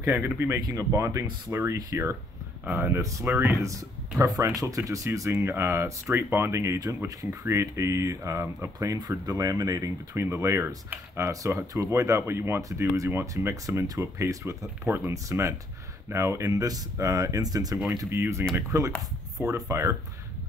Okay, I'm going to be making a bonding slurry here. Uh, and a slurry is preferential to just using uh, straight bonding agent, which can create a, um, a plane for delaminating between the layers. Uh, so to avoid that, what you want to do is you want to mix them into a paste with Portland cement. Now in this uh, instance, I'm going to be using an acrylic fortifier.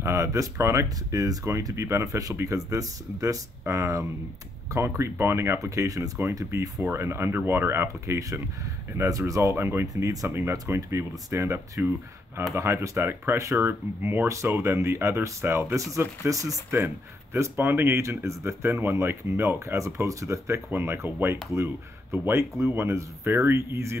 Uh, this product is going to be beneficial because this, this um, concrete bonding application is going to be for an underwater application. And as a result, I'm going to need something that's going to be able to stand up to uh, the hydrostatic pressure more so than the other style. This is, a, this is thin. This bonding agent is the thin one like milk as opposed to the thick one like a white glue. The white glue one is very easy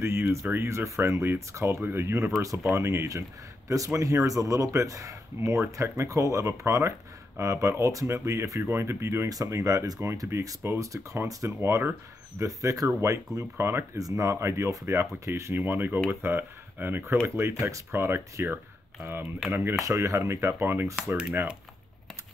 to use, very user friendly. It's called a universal bonding agent. This one here is a little bit more technical of a product, uh, but ultimately if you're going to be doing something that is going to be exposed to constant water, the thicker white glue product is not ideal for the application. You want to go with a, an acrylic latex product here. Um, and I'm going to show you how to make that bonding slurry now.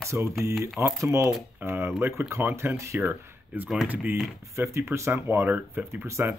So the optimal uh, liquid content here is going to be 50% water, 50%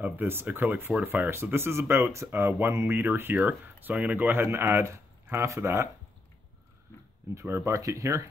of this acrylic fortifier. So this is about uh, one liter here. So I'm going to go ahead and add half of that into our bucket here.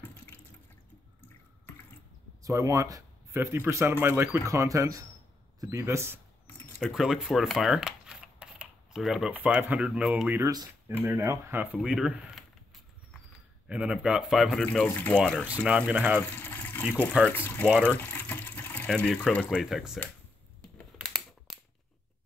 So I want 50% of my liquid content to be this acrylic fortifier. So we got about 500 milliliters in there now, half a liter. And then I've got 500 mils of water. So now I'm going to have equal parts water and the acrylic latex there.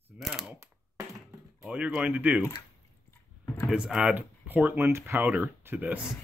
So now, all you're going to do is add Portland powder to this.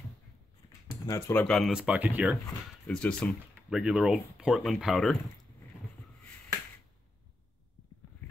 And that's what I've got in this bucket here, is just some regular old Portland powder.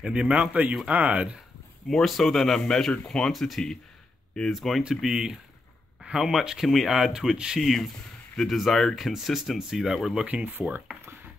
And the amount that you add, more so than a measured quantity, is going to be how much can we add to achieve the desired consistency that we're looking for.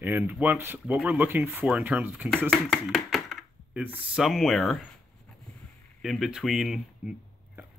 And what, what we're looking for in terms of consistency is somewhere in between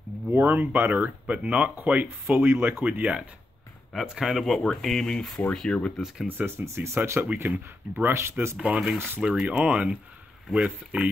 warm butter, but not quite fully liquid yet. That's kind of what we're aiming for here with this consistency, such that we can brush this bonding slurry on with a,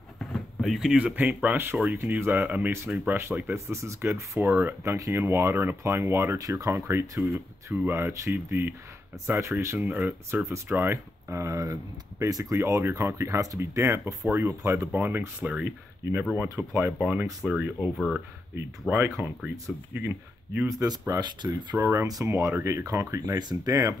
you can use a paintbrush or you can use a, a, masonry brush like this. This is good for dunking in water and applying water to your concrete to, to uh, achieve the saturation or surface dry uh, basically all of your concrete has to be damp before you apply the bonding slurry. You never want to apply a bonding slurry over a dry concrete. So you can use this brush to throw around some water, get your concrete nice and damp,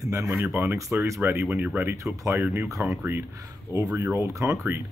and then when your bonding slurry is ready, when you're ready to apply your new concrete over your old concrete,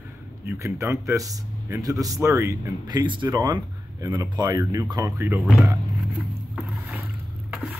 you can dunk this into the slurry and paste it on, and then apply your new concrete over that.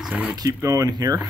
So I'm going to keep going here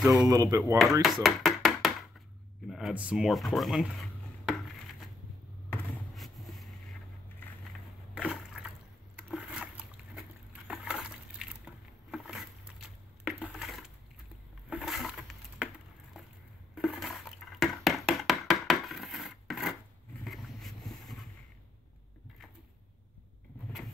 still a little bit watery, so I'm gonna add some more Portland.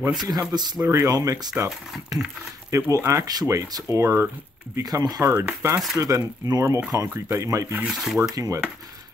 Once you have the slurry all mixed up, it will actuate or become hard faster than normal concrete that you might be used to working with.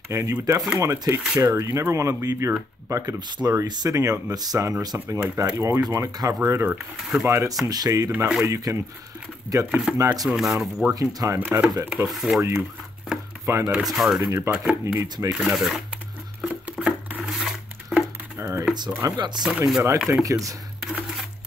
And you would definitely want to take care. You never want to leave your bucket of slurry sitting out in the sun or something like that. You always want to cover it or provide it some shade, and that way you can get the maximum amount of working time out of it before you find that it's hard in your bucket and you need to make another. All right, so I've got something that I think is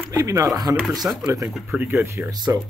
maybe not 100%, but I think we're pretty good here. So,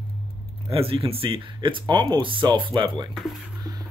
as you can see, it's almost self-leveling.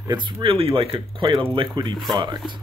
It's really like a quite a liquidy product.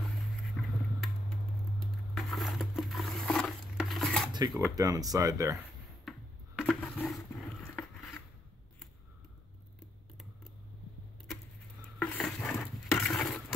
Take a look down inside there.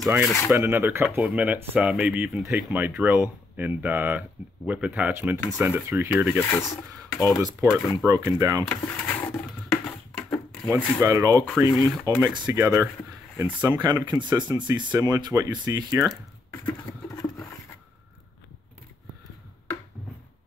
So I'm going to spend another couple of minutes, uh, maybe even take my drill and uh, whip attachment and send it through here to get this all this Portland broken down. Once you've got it all creamy, all mixed together in some kind of consistency similar to what you see here,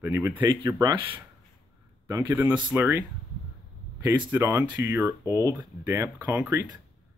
then you would take your brush dunk it in the slurry, paste it onto your old damp concrete,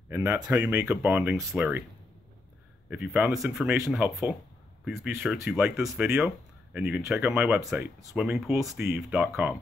and that's how you make a bonding slurry. If you found this information helpful, please be sure to like this video, and you can check out my website, swimmingpoolsteve.com.